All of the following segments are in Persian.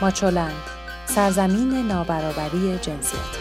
ماچولند سرزمین نابرابری جنسیتی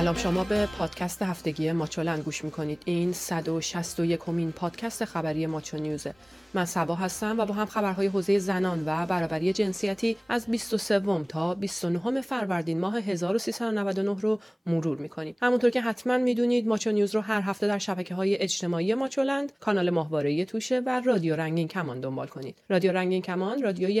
سلام شما به پادکست هفتگی ماچولند گوش می‌کنید. این 161 کمین پادکست خبری ماچو نیوزه. من سبا هستم و با هم خبرهای حوزه زنان و برابری جنسیتی از 23 تا 29 فروردین ماه 1399 رو مرور می‌کنیم. همونطور که حتما می‌دونید ماچو نیوز رو هر هفته در شبکه های اجتماعی ماچولند کانال ماهواره توشه و رادیو رنگین کمان دنبال کنید. رادیو رنگین کمان رادیوی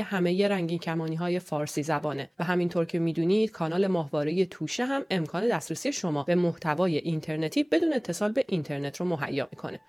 همه رنگین کمانی های فارسی زبانه. و همینطور که می‌دونید کانال ماهواره توشه هم امکان دسترسی شما به محتوای اینترنتی بدون اتصال به اینترنت رو مهیا می‌کنه.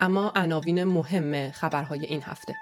اما عناوین مهم خبرهای این هفته.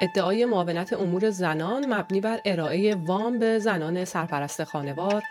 ادعای معاونت امور زنان مبنی بر ارائه وام به زنان سرپرست خانوار.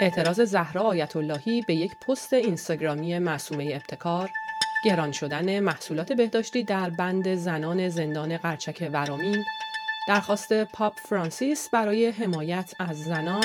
اعتراض زهرا آیت اللهی به یک پست اینستاگرامی معصومه ابتکار. گران شدن محصولات بهداشتی در بند زنان زندان قرچک ورامین. درخواست پاپ فرانسیس برای حمایت از زنان.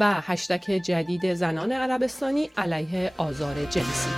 و هشتک جدید زنان عربستانی علیه آزار جنسی.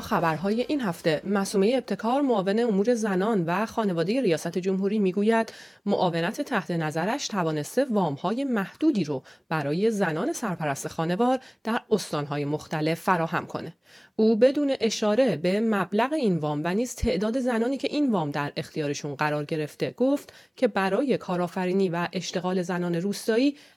خبرهای این هفته. مسومه ابتکار معاون امور زنان و خانواده ریاست جمهوری می‌گوید معاونت تحت نظرش توانسته وامهای محدودی رو برای زنان سرپرست خانوار در استانهای مختلف فراهم کنه. او بدون اشاره به مبلغ این وام و نیز تعداد زنانی که این وام در اختیارشون قرار گرفته گفت که برای کارآفرینی و اشتغال زنان روستایی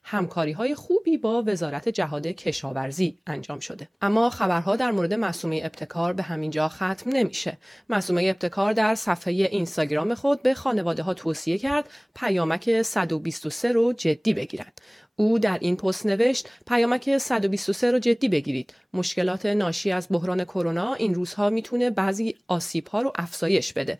همکاری های خوبی با وزارت جهاد کشاورزی انجام شده. اما خبرها در مورد مسومه ابتکار به همین جا ختم نمیشه. مسومه ابتکار در صفحه اینستاگرام خود به خانواده ها توصیه کرد پیامک 123 رو جدی بگیرند. او در این پست نوشت پیامک 123 رو جدی بگیرید. مشکلات ناشی از بحران کرونا این روزها می‌تونه بعضی آسیب ها رو افزایش بده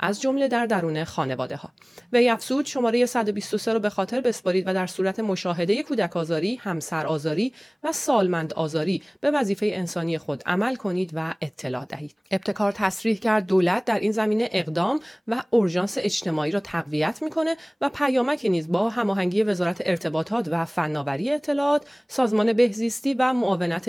از جمله در درون خانواده ها وی افزود شماره 123 رو به خاطر بسپارید و در صورت مشاهده کودک آزاری همسر آزاری و سالمند آزاری به وظیفه انسانی خود عمل کنید و اطلاع دهید. ابتکار تصریح کرد دولت در این زمینه اقدام و اورژانس اجتماعی را تقویت می‌کنه و پیامک نیز با هماهنگی وزارت ارتباطات و فناوری اطلاعات سازمان بهزیستی و معاونت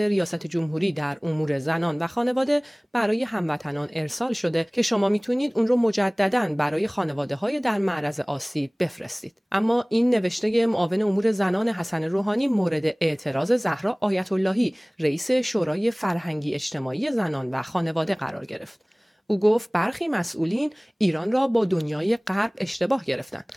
ریاست جمهوری در امور زنان و خانواده برای هموطنان ارسال شده که شما می‌تونید اون رو مجددا برای خانواده های در معرض آسیب بفرستید. اما این نوشته معاون امور زنان حسن روحانی مورد اعتراض زهرا آیت اللهی رئیس شورای فرهنگی اجتماعی زنان و خانواده قرار گرفت. او گفت برخی مسئولین ایران را با دنیای غرب اشتباه گرفتند.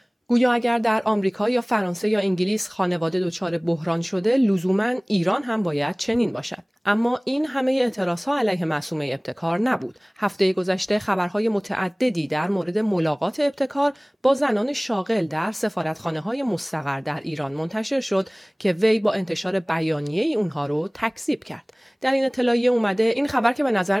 گویا اگر در آمریکا یا فرانسه یا انگلیس خانواده دچار بحران شده لزوما ایران هم باید چنین باشد. اما این همه اعتراض ها علیه معصومه ابتکار نبود. هفته گذشته خبرهای متعددی در مورد ملاقات ابتکار با زنان شاغل در سفارتخانه های مستقر در ایران منتشر شد که وی با انتشار بیانیه ای اونها رو تکذیب کرد. در این اطلاعیه اومده این خبر که به نظر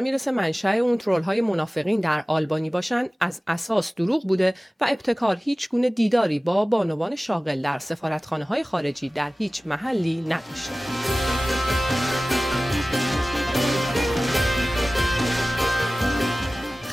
می‌رسه منشأ اون ترول های منافقین در آلبانی باشن از اساس دروغ بوده و ابتکار هیچ گونه دیداری با بانوان شاغل در سفارتخانه های خارجی در هیچ محلی نداشته.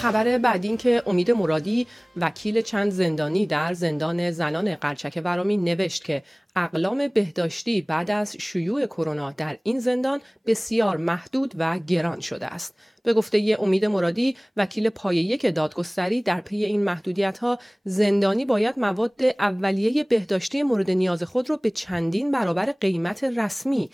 خبر بعد این که امید مرادی وکیل چند زندانی در زندان زنان قرچک ورامی نوشت که اقلام بهداشتی بعد از شیوع کرونا در این زندان بسیار محدود و گران شده است. به گفته امید مرادی وکیل پایه یک دادگستری در پی این محدودیت ها زندانی باید مواد اولیه بهداشتی مورد نیاز خود را به چندین برابر قیمت رسمی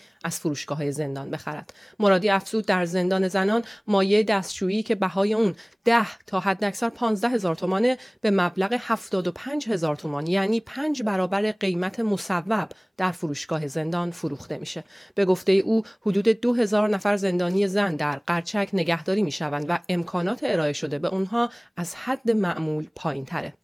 از فروشگاه زندان بخرد. مرادی افزود در زندان زنان مایه دستشویی که بهای اون 10 تا حداکثر 15 هزار تومانه به مبلغ 75 هزار تومان یعنی پنج برابر قیمت مصوب در فروشگاه زندان فروخته میشه. به گفته او حدود 2000 نفر زندانی زن در قرچک نگهداری می‌شوند و امکانات ارائه شده به اونها از حد معمول پایین تره.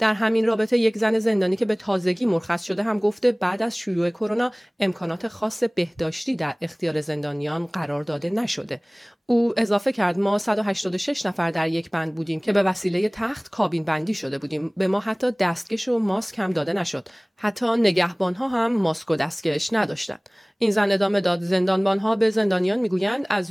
در همین رابطه یک زن زندانی که به تازگی مرخص شده هم گفته بعد از شیوع کرونا امکانات خاص بهداشتی در اختیار زندانیان قرار داده نشده. او اضافه کرد ما 186 نفر در یک بند بودیم که به وسیله تخت کابین بندی شده بودیم. به ما حتی دستکش و ماسک هم داده نشد. حتی نگهبان ها هم ماسک و دستکش نداشتند. این زن ادامه داد زندانبان ها به زندانیان می‌گویند از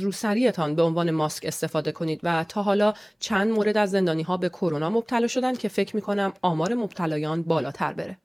روسریتان به عنوان ماسک استفاده کنید و تا حالا چند مورد از زندانی ها به کرونا مبتلا شدند که فکر می کنم آمار مبتلایان بالاتر بره.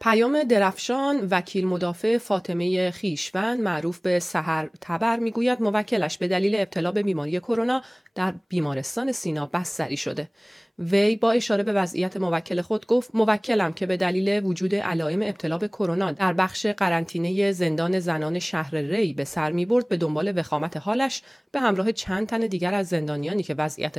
پیام درفشان وکیل مدافع فاطمه خیشوند معروف به سهر تبر می‌گوید موکلش به دلیل ابتلا به بیماری کرونا در بیمارستان سینا بستری شده. وی با اشاره به وضعیت موکل خود گفت موکلم که به دلیل وجود علائم ابتلا به کرونا در بخش قرنطینه زندان زنان شهر ری به سر می برد به دنبال وخامت حالش به همراه چند تن دیگر از زندانیانی که وضعیت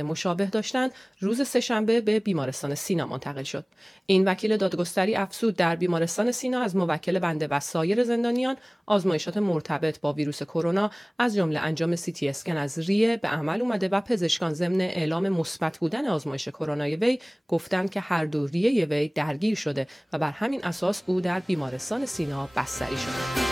مشابه داشتند روز سهشنبه به بیمارستان سینا منتقل شد. این وکیل دادگستری افسود در بیمارستان سینا از موکل بنده و سایر زندانیان آزمایشات مرتبط با ویروس کرونا از جمله انجام سی تی اسکن از ریه به عمل اومده و پزشکان ضمن اعلام مثبت بودن آزمایش کرونای وی گفتند که هر دو ریه وی درگیر شده و بر همین اساس او در بیمارستان سینا بستری شده.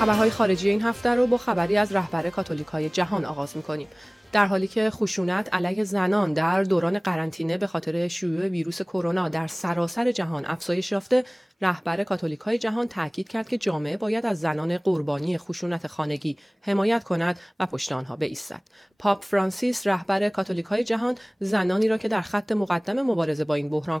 خبرهای خارجی این هفته رو با خبری از رهبر کاتولیک های جهان آغاز می‌کنیم. در حالی که خشونت علیه زنان در دوران قرنطینه به خاطر شیوع ویروس کرونا در سراسر جهان افزایش یافته رهبر کاتولیک های جهان تاکید کرد که جامعه باید از زنان قربانی خشونت خانگی حمایت کند و پشت آنها بایستد پاپ فرانسیس رهبر کاتولیک های جهان زنانی را که در خط مقدم مبارزه با این بحران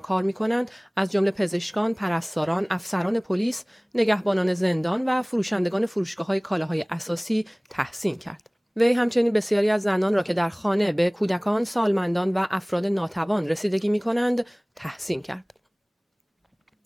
کار می کنند از جمله پزشکان پرستاران افسران پلیس نگهبانان زندان و فروشندگان فروشگاه های کالاهای اساسی تحسین کرد وی همچنین بسیاری از زنان را که در خانه به کودکان، سالمندان و افراد ناتوان رسیدگی می کنند تحسین کرد.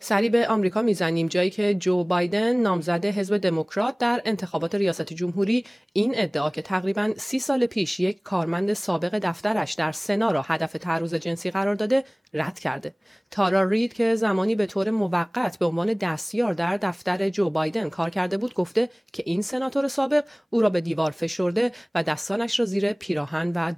سری به آمریکا می‌زنیم جایی که جو بایدن نامزد حزب دموکرات در انتخابات ریاست جمهوری این ادعا که تقریبا سی سال پیش یک کارمند سابق دفترش در سنا را هدف تعرض جنسی قرار داده رد کرده. تارا رید که زمانی به طور موقت به عنوان دستیار در دفتر جو بایدن کار کرده بود گفته که این سناتور سابق او را به دیوار فشرده و دستانش را زیر پیراهن و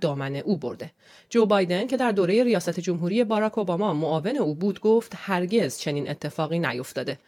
دامن او برده. جو بایدن که در دوره ریاست جمهوری باراک اوباما معاون او بود گفت هرگز چنین اتفاقی نیفتاده.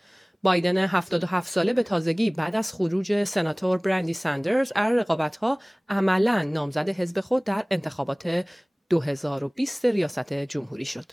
بایدن 77 ساله به تازگی بعد از خروج سناتور برندی ساندرز از رقابتها عملا نامزد حزب خود در انتخابات 2020 ریاست جمهوری شد.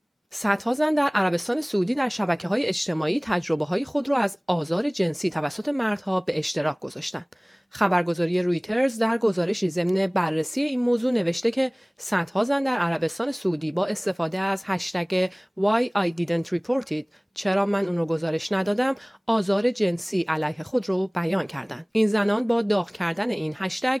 صدها زن در عربستان سعودی در شبکه های اجتماعی تجربه های خود را از آزار جنسی توسط مردها به اشتراک گذاشتند. خبرگزاری رویترز در گزارشی ضمن بررسی این موضوع نوشته که صدها زن در عربستان سعودی با استفاده از هشتگ Why I didn't report it چرا من اون رو گزارش ندادم؟ آزار جنسی علیه خود رو بیان کردند این زنان با داغ کردن این هشتگ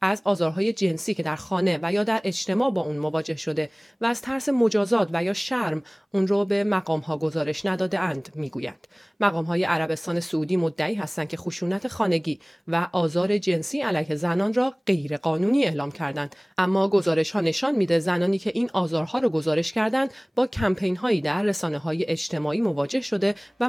از آزارهای جنسی که در خانه و یا در اجتماع با اون مواجه شده و از ترس مجازات و یا شرم اون رو به مقام ها گزارش نداده اند می‌گویند. مقام های عربستان سعودی مدعی هستند که خشونت خانگی و آزار جنسی علیه زنان را غیر قانونی اعلام کردند. اما گزارش ها نشان میده زنانی که این آزارها را گزارش کردند با کمپین هایی در رسانه های اجتماعی مواجه شده و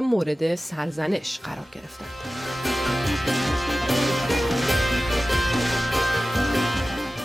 مورد سرزنش قرار گرفتند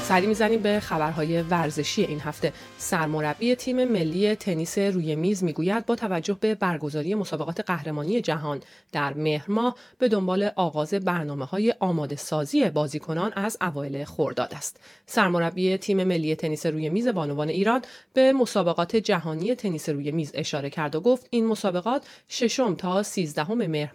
سری می‌زنیم به خبرهای ورزشی این هفته. سرمربی تیم ملی تنیس روی میز می‌گوید با توجه به برگزاری مسابقات قهرمانی جهان در مهر ماه به دنبال آغاز برنامه های آماده سازی بازیکنان از اوایل خرداد است. سرمربی تیم ملی تنیس روی میز بانوان ایران به مسابقات جهانی تنیس روی میز اشاره کرد و گفت این مسابقات ششم تا سیزدهم مهر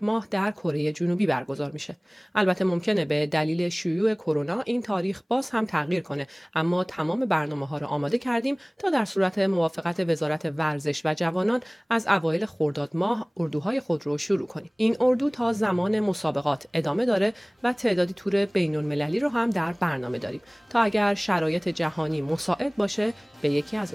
ماه در کره جنوبی برگزار میشه. البته ممکنه به دلیل شیوع کرونا این تاریخ باز هم تغییر کنه اما تمام برنامه ها رو آماده کردیم تا در صورت موافقت وزارت ورزش و جوانان از اوایل خرداد ماه اردوهای خود رو شروع کنیم. این اردو تا زمان مسابقات ادامه داره و تعدادی تور بین المللی رو هم در برنامه داریم. تا اگر شرایط جهانی مساعد باشه به یکی از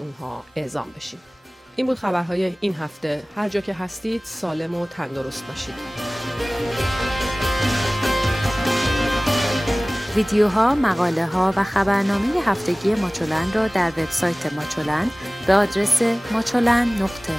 اونها اعزام بشیم. این بود خبرهای این هفته. هر جا که هستید سالم و تندرست باشید. ویدیوها، مقاله ها و خبرنامه هفتگی ماچولن را در وبسایت ماچولن به آدرس ماچولن نقطه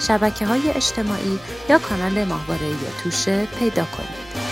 شبکه های اجتماعی یا کانال ماهواره توشه پیدا کنید.